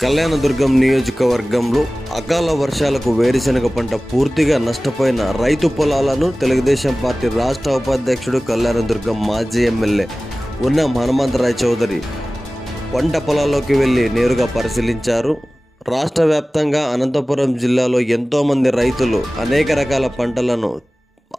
కళ్యాణదుర్గం నియోజకవర్గంలో అకాల వర్షాలకు వేరుశెనగ పంట పూర్తిగా నష్టపోయిన రైతు పొలాలను తెలుగుదేశం పార్టీ రాష్ట్ర ఉపాధ్యక్షుడు కళ్యాణదుర్గం మాజీ ఎమ్మెల్యే ఉన్న హనుమంతరాయ్ చౌదరి పంట పొలాల్లోకి వెళ్ళి నేరుగా పరిశీలించారు. రాష్ట్ర వ్యాప్తంగా అనంతపురం జిల్లాలో ఎంతోమంది రైతులు అనేక రకాల పంటలను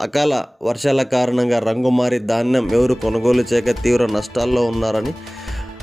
అకాల వర్షాల కారణంగా రంగుమారి ధాన్యం ఎవరు కొనుగోలు చేయక తీవ్ర నష్టాల్లో ఉన్నారని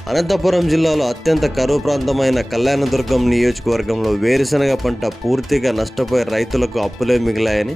అనంతపురం జిల్లాలో అత్యంత కరువు ప్రాంతమైన కళ్యాణదుర్గం నియోజకవర్గంలో వేరుశనగ పంట పూర్తిగా నష్టపోయి రైతులకు అప్పులే మిగిలాయని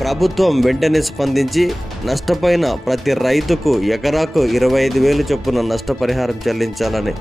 ప్రభుత్వం వెంటనే స్పందించి నష్టపోయిన ప్రతి రైతుకు ఎకరాకు ఇరవై ఐదు వేలు చొప్పున నష్టపరిహారం చెల్లించాలని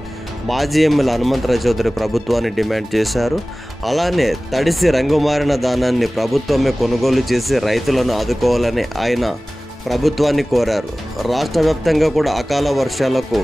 మాజీ ఎమ్మెల్యే హనుమంతరావు చౌదరి ప్రభుత్వాన్ని డిమాండ్ చేశారు. అలానే తడిసి రంగుమారిన దానాన్ని ప్రభుత్వమే కొనుగోలు చేసి రైతులను ఆదుకోవాలని ఆయన ప్రభుత్వాన్ని కోరారు. రాష్ట్ర వ్యాప్తంగా కూడా అకాల వర్షాలకు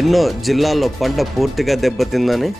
ఎన్నో జిల్లాల్లో పంట పూర్తిగా దెబ్బతిందని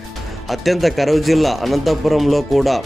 అత్యంత కరువు జిల్లా అనంతపురంలో కూడా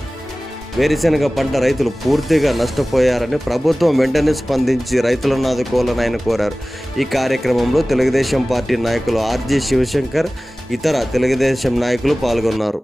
వేరుశనగ పంట రైతులు పూర్తిగా నష్టపోయారని ప్రభుత్వం వెంటనే స్పందించి రైతులను ఆదుకోవాలని ఆయన కోరారు. ఈ కార్యక్రమంలో తెలుగుదేశం పార్టీ నాయకులు ఆర్జీ శివశంకర్ ఇతర తెలుగుదేశం నాయకులు పాల్గొన్నారు.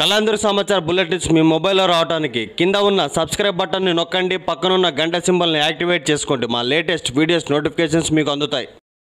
కళాందరి సమాచార బులెటిన్స్ మీ మొబైల్లో రావడానికి కింద ఉన్న సబ్స్క్రైబ్ బటన్ని నొక్కండి పక్కనున్న గంట సింబల్ని యాక్టివేట్ చేసుకోండి. మా లేటెస్ట్ వీడియోస్ నోటిఫికేషన్స్ మీకు అందుతాయి.